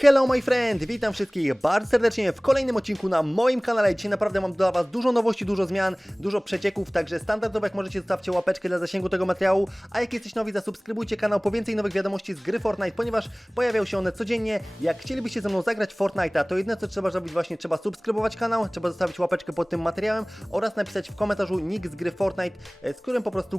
Hello my friend, witam wszystkich bardzo serdecznie w kolejnym odcinku na moim kanale. Dzisiaj naprawdę mam dla Was dużo nowości, dużo zmian, dużo przecieków, także standardowo jak możecie zostawcie łapeczkę dla zasięgu tego materiału, a jak jesteś nowi zasubskrybujcie kanał po więcej nowych wiadomości z gry Fortnite, ponieważ pojawiają się one codziennie. Jak chcielibyście ze mną zagrać Fortnite'a, to jedyne co trzeba zrobić właśnie trzeba subskrybować kanał, trzeba zostawić łapeczkę pod tym materiałem oraz napisać w komentarzu nick z gry Fortnite, e, z którym po prostu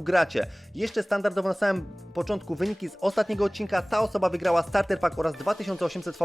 gracie. Jeszcze standardowo na samym początku wyniki z ostatniego odcinka. Ta osoba wygrała starter pack oraz 2800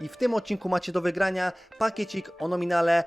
i w tym odcinku macie do wygrania pakiecik o nominale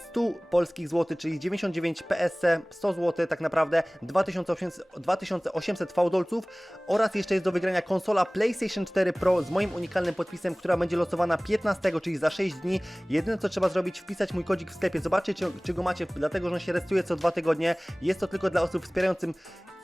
100 polskich złotych, czyli 99 PSC, 100 zł tak naprawdę, 2800, 2800 fałdolców oraz jeszcze jest do wygrania konsola PlayStation 4 Pro z moim unikalnym podpisem, która będzie losowana 15, czyli za 6 dni. Jedyne co trzeba zrobić, wpisać mój kodzik w sklepie, zobaczcie czy, czy go macie, dlatego że on się restuje co dwa tygodnie. Jest to tylko dla osób wspierającym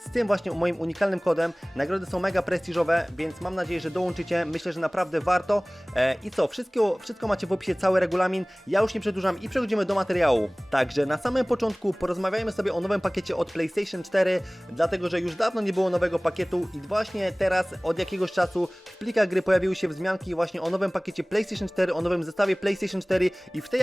z tym właśnie moim unikalnym kodem. Nagrody są mega prestiżowe, więc mam nadzieję, że dołączycie. Myślę, że naprawdę warto. E, I co, wszystko, wszystko macie w opisie, cały regulamin. Ja już nie przedłużam i przechodzimy do materiału. Także na samym początku porozmawiajmy sobie o nowym pakiecie od PlayStation 4, dlatego że już dawno nie było nowego pakietu i właśnie teraz od jakiegoś czasu w plikach gry pojawiły się wzmianki właśnie o nowym pakiecie PlayStation 4, o nowym zestawie PlayStation 4 i w tej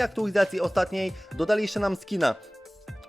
aktualizacji ostatniej dodali jeszcze nam skina.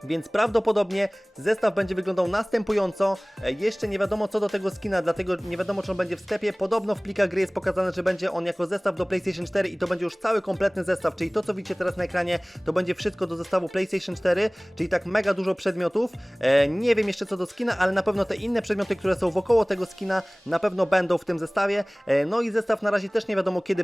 Więc prawdopodobnie zestaw będzie wyglądał następująco. E, Jeszcze nie wiadomo co do tego skina, dlatego nie wiadomo czy on będzie w sklepie. Podobno w plikach gry jest pokazane, że będzie on jako zestaw do PlayStation 4 i to będzie już cały kompletny zestaw, czyli to co widzicie teraz na ekranie, to będzie wszystko do zestawu PlayStation 4, czyli tak mega dużo przedmiotów. E, nie wiem jeszcze co do skina, ale na pewno te inne przedmioty, które są wokoło tego skina, na pewno będą w tym zestawie. E, no i zestaw na razie też nie wiadomo kiedy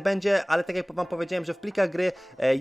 będzie, ale tak jak Wam powiedziałem, że w plikach gry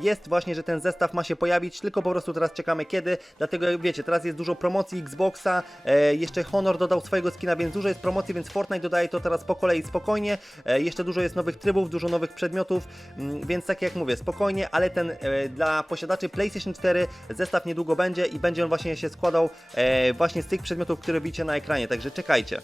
jest właśnie, że ten zestaw ma się pojawić, tylko po prostu teraz czekamy kiedy, jak wiecie, teraz jest dużo promocji Xboxa, e, jeszcze Honor dodał swojego skina, więc dużo jest promocji, więc Fortnite dodaje to teraz po kolei spokojnie, e, jeszcze dużo jest nowych trybów, dużo nowych przedmiotów, mm, więc tak jak mówię, spokojnie, ale ten e, dla posiadaczy PlayStation 4 zestaw niedługo będzie i będzie on właśnie się składał e, właśnie z tych przedmiotów, które widzicie na ekranie, także czekajcie.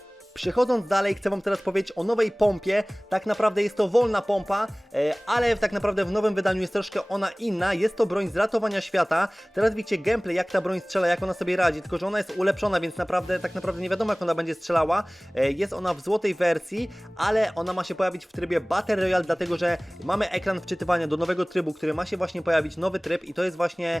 Przechodząc dalej, chcę Wam teraz powiedzieć o nowej pompie. Tak naprawdę jest to wolna pompa, e, ale tak naprawdę w nowym wydaniu jest troszkę ona inna. Jest to broń z ratowania świata. Teraz widzicie gameplay, jak ta broń strzela, jak ona sobie radzi, tylko że ona jest ulepszona, więc naprawdę tak naprawdę nie wiadomo, jak ona będzie strzelała. E, Jest ona w złotej wersji, ale ona ma się pojawić w trybie Battle Royale, dlatego że mamy ekran wczytywania do nowego trybu, który ma się właśnie pojawić, nowy tryb i to jest właśnie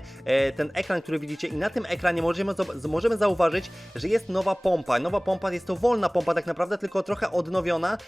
e, ten ekran, który widzicie i na tym ekranie możemy, możemy zauważyć, że jest nowa pompa. Nowa pompa jest to wolna pompa tak naprawdę, tylko trochę odnowiona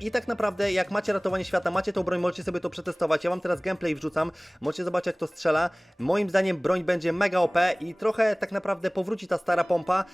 i tak naprawdę jak macie ratowanie świata, macie tą broń, możecie sobie to przetestować. Ja wam teraz gameplay wrzucam, możecie zobaczyć jak to strzela. Moim zdaniem broń będzie mega OP i trochę tak naprawdę powróci ta stara pompa.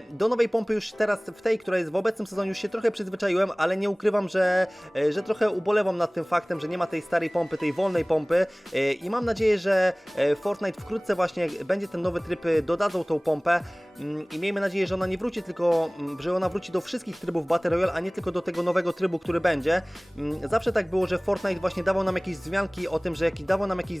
Do nowej pompy już teraz w tej, która jest w obecnym sezonie już się trochę przyzwyczaiłem, ale nie ukrywam, że, e, że trochę ubolewam nad tym faktem, że nie ma tej starej pompy, tej wolnej pompy e, i mam nadzieję, że e, Fortnite wkrótce właśnie będzie ten nowy tryb, dodadzą tą pompę mm, i miejmy nadzieję, że ona nie wróci tylko, mm, że ona wróci do wszystkich trybów Battle Royale, a nie tylko do tego nowego trybu, który będzie. Mm, Zawsze tak było, że Fortnite właśnie dawał nam jakieś wzmianki o tym, że jakiś, dawał nam jakieś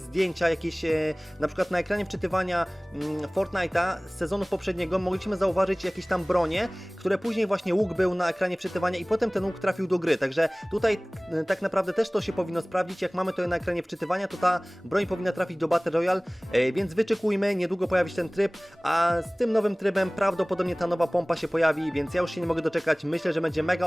zdjęcia, jakieś e, na przykład na ekranie wczytywania mm, Fortnite'a z sezonu poprzedniego mogliśmy zauważyć jakieś tam bronie, które później właśnie łuk był na ekranie wczytywania i potem ten łuk trafił do gry. Także tutaj e, tak naprawdę też to się powinno sprawdzić. Jak mamy to na ekranie wczytywania, to ta broń powinna trafić do Battle Royale, e, więc wyczekujmy, niedługo pojawi się ten tryb, a z tym nowym trybem prawdopodobnie ta nowa pompa się pojawi, więc ja już się nie mogę doczekać. Myślę, że będzie mega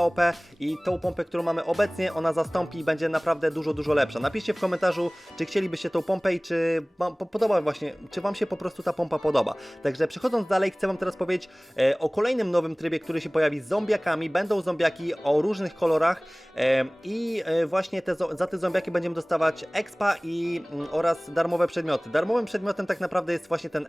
OP i tą pompę, którą mamy obecnie, ona zastąpi i będzie naprawdę dużo, dużo lepsza. Napiszcie w komentarzu, czy chcielibyście tą pompę i czy wam po- podoba właśnie, czy wam się po prostu ta pompa podoba. Także przechodząc dalej, chcę wam teraz powiedzieć e, o kolejnym nowym trybie, który się pojawi z zombiakami. Będą zombiaki o różnych kolorach e, i e, właśnie te, za te zombiaki będziemy dostawać expa i mm, oraz darmowe przedmioty. Darmowym przedmiotem tak naprawdę jest właśnie ten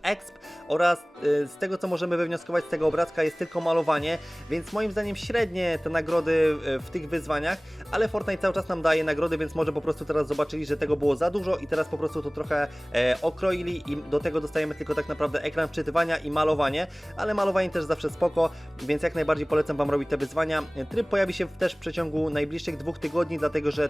exp oraz e, z tego co możemy wywnioskować z tego obrazka jest tylko malowanie, więc moim zdaniem średnie te nagrody e, w tych wyzwaniach, ale Fortnite cały czas nam daje nagrody, więc może po prostu teraz zobaczyli, że tego było za dużo i teraz po prostu to trochę e, okroili i do tego dostajemy tylko tak naprawdę ekran wczytywania i malowanie, ale malowanie też zawsze spoko, więc jak najbardziej polecam Wam robić te wyzwania. Tryb pojawi się też w przeciągu najbliższych dwóch tygodni, dlatego że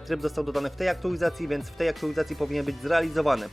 tryb został dodany w tej aktualizacji, więc w tej aktualizacji powinien być zrealizowany.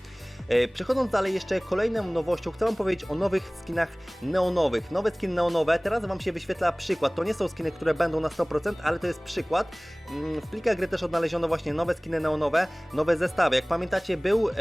E, Przechodząc dalej jeszcze kolejną nowością, chcę Wam powiedzieć o nowych skinach neonowych. Nowe skiny neonowe, teraz Wam się wyświetla przykład, to nie są skiny, które będą na 100%, ale to jest przykład. Mm, W plikach gry też odnaleziono właśnie nowe skiny neonowe, nowe zestawy. Jak pamiętacie, był, e,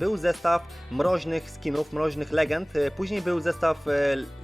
był zestaw mroźnych skinów, mroźnych legend, e, później był zestaw e,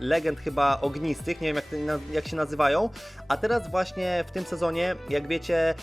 legend chyba ognistych, nie wiem jak, jak się nazywają, a teraz właśnie w tym sezonie, jak wiecie,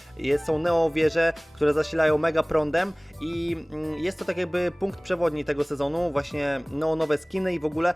są neo wieże, które zasilają mega prądem i mm, jest to tak jakby punkt przewodni tego sezonu, właśnie neonowe skiny i w ogóle,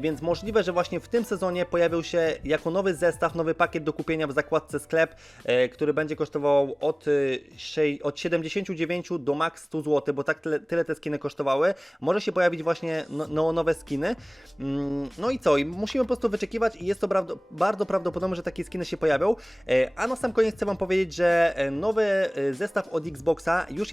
więc możliwe, że właśnie w tym sezonie pojawił się jako nowy zestaw, nowy pakiet do kupienia w zakładce sklep, e, który będzie kosztował od, e, od 79 do max 100 zł, bo tak tyle, tyle te skiny kosztowały. Może się pojawić właśnie no, neonowe skiny. Mm, No i co? I musimy po prostu wyczekiwać i jest to bardzo prawdopodobne, że takie skiny się pojawią. E, A na sam koniec chcę Wam powiedzieć, że e, nowy e, zestaw od Xboxa już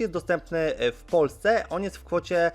jest dostępny e, w Polsce. On jest w kwocie e,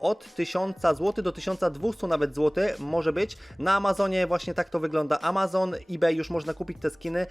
od 1000 zł do 1200 nawet zł może być. Na Amazonie właśnie tak to wygląda. Amazon, eBay już można kupić te skiny,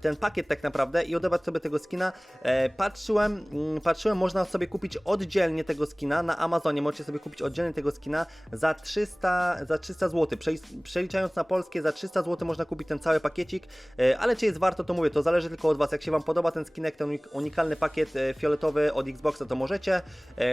ten pakiet tak naprawdę i odebrać sobie tego skina. E, Patrzyłem, mm, patrzyłem, można sobie kupić oddzielnie tego skina na Amazonie. Możecie sobie kupić oddzielnie tego skina za 300, za 300 zł. Przeliczając na polskie, za 300 zł można kupić ten cały pakiecik, E, ale czy jest warto, to mówię, to zależy tylko od Was. Jak się Wam podoba ten skinek, ten unik- unikalny pakiet e, fioletowy od Xboxa, to możecie.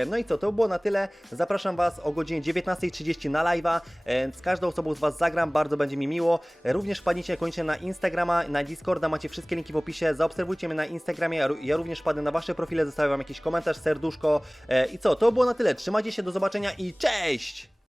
No i co, to było na tyle. Zapraszam Was o godzinie 19.30 na live'a. E, Z każdą osobą z Was zagram, bardzo będzie mi miło. E, Również wpadnijcie koniecznie na Instagrama, na Discorda, macie wszystkie linki w opisie. Zaobserwujcie mnie na Instagramie, ja, ró- ja również wpadnę na Wasze profile, zostawiam Wam jakiś komentarz, serduszko. E, I co, to było na tyle. Trzymajcie się, do zobaczenia i cześć!